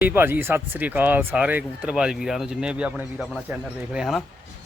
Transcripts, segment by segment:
ਜੀ ਭਾਜੀ, ਸਤਿ ਸ੍ਰੀ ਅਕਾਲ ਸਾਰੇ ਕਬੂਤਰਬਾਜ਼ ਵੀਰਾਂ ਨੂੰ, ਜਿੰਨੇ ਵੀ ਆਪਣੇ ਵੀਰ ਆਪਣਾ ਚੈਨਲ ਦੇਖ ਰਹੇ ਹਨ,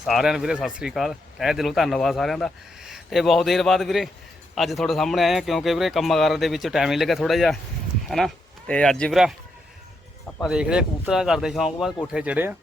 ਸਾਰਿਆਂ ਨੂੰ ਵੀਰੇ ਸਤਿ ਸ੍ਰੀ ਅਕਾਲ। ਤਹਿ ਦਿਲੋਂ ਧੰਨਵਾਦ ਸਾਰਿਆਂ ਦਾ। ਤੇ ਬਹੁਤ ਦੇਰ ਬਾਅਦ ਵੀਰੇ, ਅੱਜ ਤੁਹਾਡੇ ਸਾਹਮਣੇ ਆਏ ਆ, ਕਿਉਂਕਿ ਵੀਰੇ ਕੰਮਕਾਰ ਦੇ ਵਿੱਚ ਟਾਈਮ ਹੀ ਲੱਗਾ ਥੋੜਾ ਜਿਹਾ, ਹਨਾ। ਤੇ ਅੱਜ ਵੀਰਾ, ਆਪਾਂ ਦੇਖਦੇ ਆ ਕਬੂਤਰਾਂ ਕਰਦੇ ਸ਼ੌਂਕ ਬਾਅਦ ਕੋਠੇ ਚੜੇ ਆ,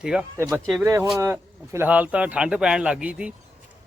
ਠੀਕ ਆ। ਤੇ ਬੱਚੇ ਵੀਰੇ ਹੁਣ ਫਿਲਹਾਲ ਤਾਂ ਠੰਡ ਪੈਣ ਲੱਗ ਗਈ ਸੀ,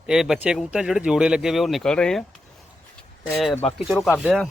ਤੇ ਬੱਚੇ ਕਬੂਤਰ ਜਿਹੜੇ ਜੋੜੇ ਲੱਗੇ ਵੇ ਉਹ ਨਿਕਲ ਰਹੇ ਆ। ਤੇ ਬਾਕੀ ਚਲੋ ਕਰਦੇ ਆ,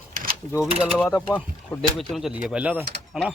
ਜੋ ਵੀ ਗੱਲਬਾਤ ਆਪਾਂ ਖੁੱਡੇ ਵਿੱਚ ਨੂੰ ਚੱਲੀਏ ਪਹਿਲਾਂ ਤਾਂ, ਹਨਾ।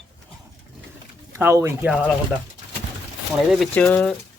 ਆਓ ਬਈ ਕੀ ਹਾਲ ਆ ਤੁਹਾਡਾ ਹੁਣ ਇਹਦੇ ਵਿੱਚ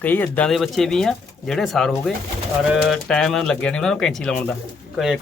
ਕਈ ਇਦਾਂ ਦੇ ਬੱਚੇ ਵੀ ਆ, ਜਿਹੜੇ ਸਾਰ ਹੋ ਗਏ ਔਰ ਟਾਈਮ ਲੱਗਿਆ ਨਹੀਂ ਉਹਨਾਂ ਨੂੰ ਕੈਂਚੀ ਲਾਉਣ ਦਾ।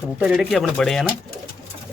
ਕਬੂਤਰ ਜਿਹੜੇ ਕਿ ਆਪਣੇ ਬੜੇ ਆ ਨਾ,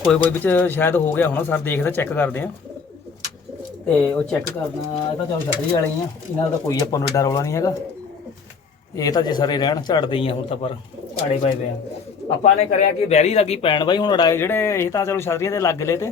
ਕੋਈ ਕੋਈ ਵਿੱਚ ਸ਼ਾਇਦ ਹੋ ਗਿਆ ਹੋਣਾ, ਸਰ ਦੇਖਦਾ ਚੈੱਕ ਕਰਦੇ ਆ। ਤੇ ਉਹ ਚੈੱਕ ਕਰਨਾ, ਇਹ ਤਾਂ ਚਲੋ ਛੱਤਰੀ ਵਾਲੇ ਹੀ ਆ, ਇਹਨਾਂ ਦਾ ਕੋਈ ਆਪਾਂ ਨੂੰ ਏਡਾ ਰੌਲਾ ਨਹੀਂ ਹੈਗਾ। ਇਹ ਤਾਂ ਜੇ ਸਾਰੇ ਰਹਿਣ, ਝਾੜਦੇ ਹੀ ਆ ਹੁਣ ਤਾਂ ਪਰ ਆੜੇ ਪਏ ਪਏ ਆ। ਆਪਾਂ ਨੇ ਕਰਿਆ ਕਿ ਵੈਰੀ ਲੱਗੀ ਪੈਣ ਬਾਈ, ਹੁਣ ਜਿਹੜੇ, ਇਹ ਤਾਂ ਚਲੋ ਛਤਰੀਆਂ ਦੇ ਲੱਗ ਲਏ ਤੇ।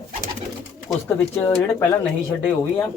ਉਸ ਦੇ ਵਿੱਚ ਜਿਹੜੇ ਪਹਿਲਾਂ ਨਹੀਂ ਛੱਡੇ ਉਹ ਵੀ ਆ।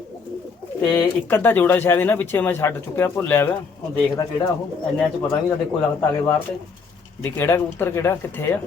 ਤੇ ਇੱਕ ਅੱਧਾ ਜੋੜਾ ਸ਼ਾਇਦ ਇਹਨਾਂ ਪਿੱਛੇ ਮੈਂ ਛੱਡ ਚੁੱਕਿਆ, ਭੁੱਲਿਆ ਵਾ। ਹੁਣ ਦੇਖਦਾ ਕਿਹੜਾ ਉਹ। ਇੰਨਿਆਂ ਚ ਪਤਾ ਵੀ ਸਾਡੇ ਕੋਲ ਲਗਤ ਆ ਗਏ ਬਾਹਰ ਤੇ। ਵੀ ਕਿਹੜਾ ਕਬੂਤਰ ਕਿਹੜਾ, ਕਿੱਥੇ ਆ।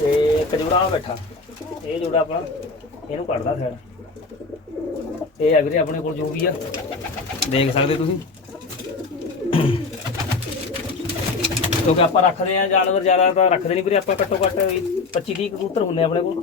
ਤੇ ਇੱਕ ਜੋੜਾ ਆ ਬੈਠਾ। ਇਹ ਜੋੜਾ ਆਪਣਾ, ਇਹਨੂੰ ਕੱਢਦਾ ਸਾਈਡ। ਇਹ ਆ ਵੀਰੇ ਆਪਣੇ ਕੋਲ ਜੋ ਵੀ ਆ। ਦੇਖ ਸਕਦੇ ਤੁਸੀਂ। ਕਿਉਂਕਿ ਆਪਾਂ ਰੱਖਦੇ ਆ ਜਾਨਵਰ ਜ਼ਿਆਦਾ ਤਾਂ ਰੱਖਦੇ ਨਹੀਂ ਵੀਰੇ ਆਪਾਂ ਘੱਟੋ ਘੱਟ 25 30 ਕਬੂਤਰ ਹੁੰਦੇ ਆਪਣੇ ਕੋਲ।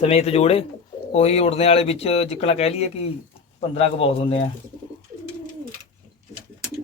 ਸਮੇਤ ਜੋੜੇ। ਉਹੀ ਉੜਨੇ ਵਾਲੇ ਵਿੱਚ ਜਿੱਕਣਾ ਕਹਿ ਲਈਏ ਕਿ 15 ਕੁ ਬਹੁਤ ਹੁੰਦੇ ਆ।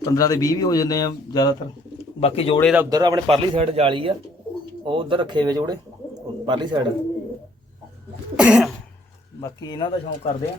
15 ਤੇ 20 ਵੀ ਹੋ ਜਾਂਦੇ ਆ ਜ਼ਿਆਦਾਤਰ। ਬਾਕੀ ਜੋੜੇ ਦਾ ਉਧਰ ਆਪਣੇ ਪਰਲੀ ਸਾਈਡ ਜਾਲੀ ਆ। ਉਹ ਉਧਰ ਰੱਖੇ ਹੋਏ ਜੋੜੇ, ਪਰਲੀ ਸਾਈਡ ਬਾਕੀ ਇਹਨਾਂ ਦਾ ਸ਼ੌਂਕ ਕਰਦੇ ਆ।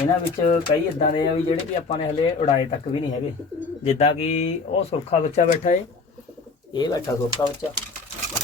ਇਹਨਾਂ ਵਿੱਚ ਕਈ ਇਦਾਂ ਦੇ ਆ ਵੀ ਜਿਹੜੇ ਕਿ ਆਪਾਂ ਨੇ ਹਲੇ ਉਡਾਏ ਤੱਕ ਵੀ ਨਹੀਂ ਹੈਗੇ। ਜਿੱਦਾਂ ਕਿ ਉਹ ਸੁਰਖਾ ਬੱਚਾ ਬੈਠਾ ਏ। ਇਹ ਬੈਠਾ ਸੁਰਖਾ ਬੱਚਾ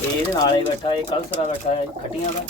ਤੇ ਇਹਦੇ ਨਾਲ ਹੀ ਬੈਠਾ ਏ, ਕਲਸਰਾ ਬੈਠਾ ਏ ਖੱਟੀਆਂ ਦਾ।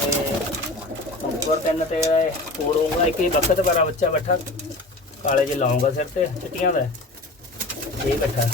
ਤੇ ਉੱਪਰ ਤਿੰਨ ਤੇ ਤੋੜੂਗਾ ਇੱਕ ਇਹ ਬਖਤ ਵਾਲਾ ਬੱਚਾ ਬੈਠਾ, ਕਾਲੇ ਜੇ ਲਾਉਂਗਾ ਸਿਰ ਤੇ, ਚਿੱਟੀਆਂ ਦਾ। ਇਹ ਬੈਠਾ।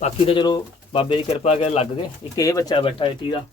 ਬਾਕੀ ਤਾਂ ਚਲੋ, ਬਾਬੇ ਦੀ ਕਿਰਪਾ ਕੇ ਲੱਗ ਗਏ। ਇੱਕ ਇਹ ਬੱਚਾ ਬੈਠਾ ਏਟੀ ਦਾ।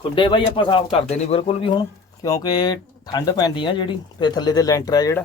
ਖੁੱਡੇ ਬਾਈ, ਆਪਾਂ ਸਾਫ਼ ਕਰਦੇ ਨਹੀਂ ਬਿਲਕੁਲ ਵੀ ਹੁਣ, ਕਿਉਂਕਿ ਠੰਡ ਪੈਂਦੀ ਆ ਜਿਹੜੀ, ਫਿਰ ਥੱਲੇ ਤੇ ਲੈਂਟਰ ਆ ਜਿਹੜਾ।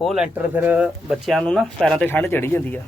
ਉਹ ਲੈਂਟਰ ਫਿਰ ਬੱਚਿਆਂ ਨੂੰ ਨਾ, ਪੈਰਾਂ ਤੇ ਠੰਡ ਚੜੀ ਜਾਂਦੀ ਆ।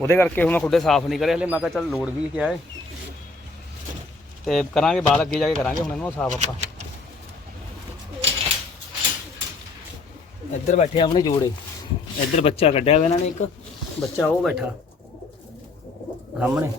ਉਹਦੇ ਕਰਕੇ ਹੁਣ ਮੈਂ ਖੁੱਡੇ ਸਾਫ਼ ਨਹੀਂ ਕਰੇ ਹਲੇ ਮੈਂ ਕਿਹਾ ਚੱਲ ਲੋੜ ਵੀ ਕਿਹਾ ਹੈ ਤੇ ਕਰਾਂਗੇ ਬਾਅਦ ਅੱਗੇ ਜਾ ਕੇ ਕਰਾਂਗੇ ਹੁਣ ਇਹਨੂੰ ਸਾਫ਼ ਆਪਾਂ। ਇੱਧਰ ਬੈਠੇ ਆਪਣੇ ਜੋੜੇ। ਇੱਧਰ ਬੱਚਾ ਕੱਢਿਆ ਹੋਇਆ ਇਹਨਾਂ ਨੇ ਇੱਕ। ਬੱਚਾ ਉਹ ਬੈਠਾ। ਸਾਹਮਣੇ।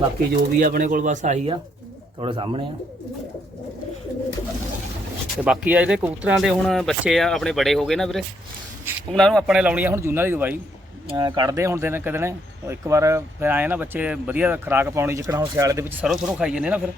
ਬਾਕੀ ਜੋ ਵੀ ਆਪਣੇ ਕੋਲ ਬਸ ਆਹੀ ਆ। ਥੋੜੇ ਸਾਹਮਣੇ ਆ। ਤੇ ਬਾਕੀ ਆ ਇਹਦੇ ਕਬੂਤਰਾਂ ਦੇ ਹੁਣ ਬੱਚੇ ਆ, ਆਪਣੇ ਬੜੇ ਹੋ ਗਏ ਨਾ ਵੀਰੇ। ਉਹਨਾਂ ਨੂੰ ਆਪਣੇ ਲਾਉਣੀ ਆ, ਹੁਣ ਜੂਨਾਂ ਦੀ ਦਵਾਈ। ਕੱਢਦੇ ਹੁਣ ਦਿਨ ਇੱਕ ਦਿਨ। ਇੱਕ ਵਾਰ ਫਿਰ ਆਏ ਨਾ ਬੱਚੇ, ਵਧੀਆ ਖੁਰਾਕ ਪਾਉਣੀ ਜਿੱਕਣਾ ਹੁਣ ਸਿਆਲੇ ਦੇ ਵਿੱਚ ਸਰੋਂ ਸਰੋਂ ਖਾਈ ਜਾਂਦੇ ਨਾ ਫਿਰ।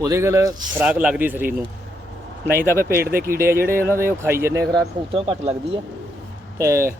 ਉਹਦੇ ਗੱਲ ਖੁਰਾਕ ਲੱਗਦੀ ਸਰੀਰ ਨੂੰ। ਨਹੀਂ ਤਾਂ ਫਿਰ ਪੇਟ ਦੇ ਕੀੜੇ ਆ ਜਿਹੜੇ ਉਹਨਾਂ ਦੇ, ਉਹ ਖਾਈ ਜਾਂਦੇ ਆ ਖੁਰਾਕ ਘੱਟ ਲੱਗਦੀ ਆ। ਤੇ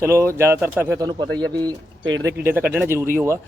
ਚਲੋ, ਜ਼ਿਆਦਾਤਰ ਤਾਂ ਫਿਰ ਤੁਹਾਨੂੰ ਪਤਾ ਹੀ ਆ ਵੀ ਪੇਟ ਦੇ ਕੀੜੇ ਤਾਂ ਕੱਢਣੇ ਜ਼ਰੂਰੀ ਹੋਆ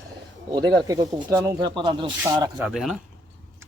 ਉਹਦੇ ਕਰਕੇ ਕੋਈ ਕਬੂਤਰਾਂ ਨੂੰ ਫਿਰ ਆਪਾਂ ਤੰਦਰੁਸਤ ਤਾਂ ਰੱਖ ਸਕਦੇ ਹਾਂ ਨਾ।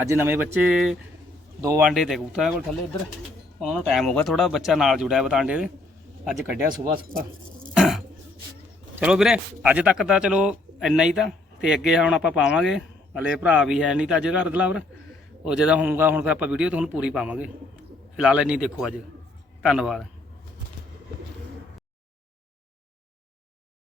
ਅੱਜ ਨਵੇਂ ਬੱਚੇ ਦੋ ਆਂਡੇ ਤੇ ਕਬੂਤਰਾਂ ਕੋਲ ਥੱਲੇ ਇੱਧਰ। ਉਹਨਾਂ ਨੂੰ ਟਾਈਮ ਹੋਗਾ ਥੋੜਾ ਬੱਚਾ ਨਾਲ ਜੁੜਿਆ ਬਤਾਂਡੇ ਦੇ। ਅੱਜ ਕੱਢਿਆ ਸਵੇਰ ਸਵੇਰ ਚਲੋ ਵੀਰੇ, ਅੱਜ ਤੱਕ ਤਾਂ ਚਲੋ ਇੰਨਾ ਹੀ ਤਾਂ। ਤੇ ਅੱਗੇ ਹੁਣ ਆਪਾਂ ਪਾਵਾਂਗੇ। ਹਲੇ ਭਰਾ ਵੀ ਹੈ ਨਹੀਂ ਤਾਂ ਅੱਜ ਘਰ ਦਲਾਵਰ ਉਹ ਜਦੋਂ ਹੋਊਗਾ, ਹੁਣ ਫਿਰ ਆਪਾਂ ਵੀਡੀਓ ਤੁਹਾਨੂੰ ਪੂਰੀ ਪਾਵਾਂਗੇ। ਫਿਲਹਾਲ ਇੰਨੀ ਦੇਖੋ ਅੱਜ। ਧੰਨਵਾਦ।